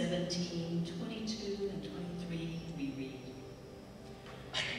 John 17, 22 and 23, we read,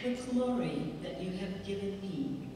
The glory that you have given me,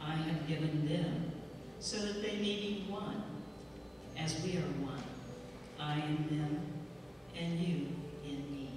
I have given them, so that they may be one, as we are one, I in them, and you in me.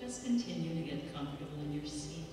Just continue to get comfortable in your seat,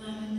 allowing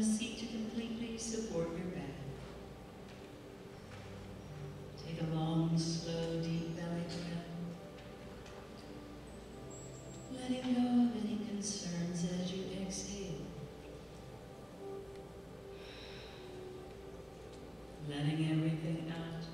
Letting everything out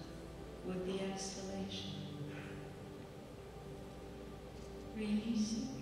with the exhalation. Releasing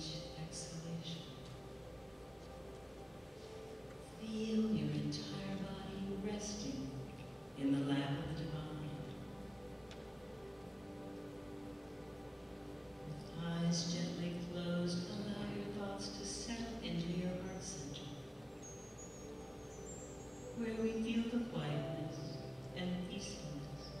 where we feel the quietness and peacefulness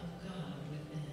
of God within.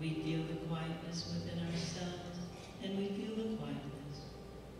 We feel the quietness within ourselves, and we feel the quietness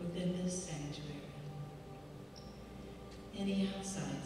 within this sanctuary. Any outside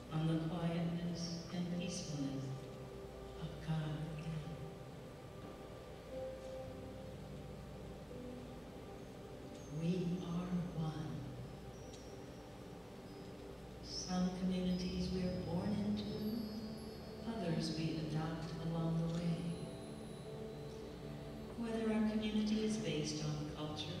community is based on culture,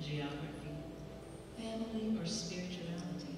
geography, family, or spirituality,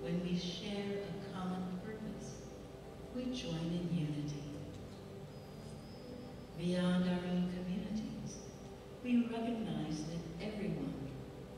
when we share a common purpose, we join in unity. Beyond our own communities, we recognize that everyone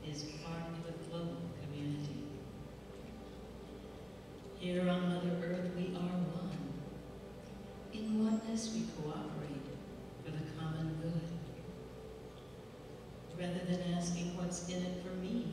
is part of a global community. Here on Mother Earth, we are one. In oneness, we cooperate for the common good. Rather than asking what's in it for me,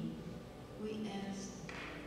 we ask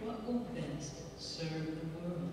what will best serve the world.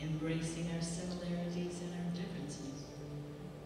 Embracing our similarities and our differences,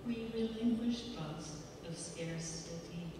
we relinquish thoughts of scarcity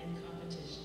and competition.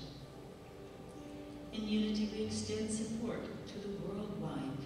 In unity, we extend support to the worldwide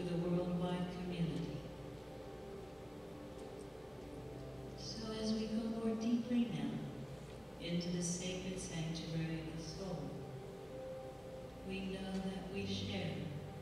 to the worldwide community. So as we go more deeply now into the sacred sanctuary of the soul, we know that we share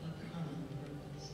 a common purpose.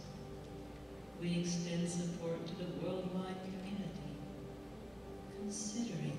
We extend support to the worldwide community, considering